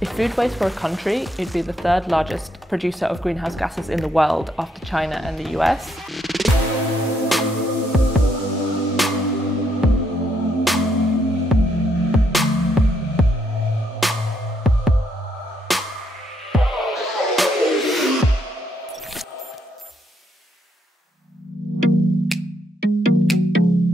If food waste were a country, it'd be the third largest producer of greenhouse gases in the world after China and the US.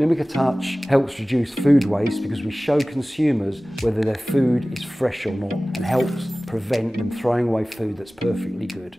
Mimica Touch helps reduce food waste because we show consumers whether their food is fresh or not and helps prevent them throwing away food that's perfectly good.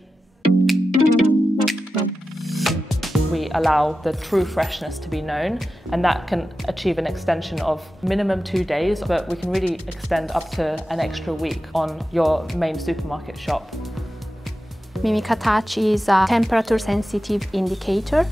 We allow the true freshness to be known and that can achieve an extension of minimum two days but we can really extend up to an extra week on your main supermarket shop. Mimica Touch is a temperature sensitive indicator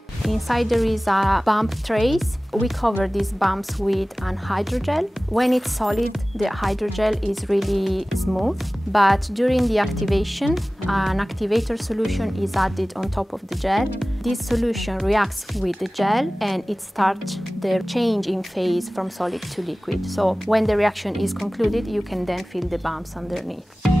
Inside there is a bump trace. We cover these bumps with an hydrogel. When it's solid, the hydrogel is really smooth, but during the activation, an activator solution is added on top of the gel. This solution reacts with the gel and it starts the change in phase from solid to liquid. So when the reaction is concluded, you can then feel the bumps underneath.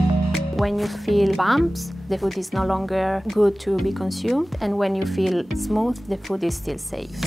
When you feel bumps, the food is no longer good to be consumed, and when you feel smooth, the food is still safe.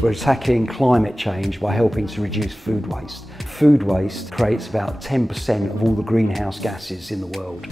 We're tackling climate change by helping to reduce food waste. Food waste creates about 10% of all the greenhouse gases in the world.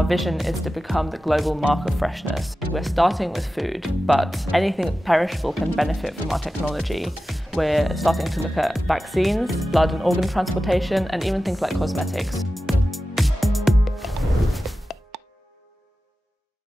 Our vision is to become the global mark of freshness. We're starting with food, but anything perishable can benefit from our technology. We're starting to look at vaccines, blood and organ transportation, and even things like cosmetics.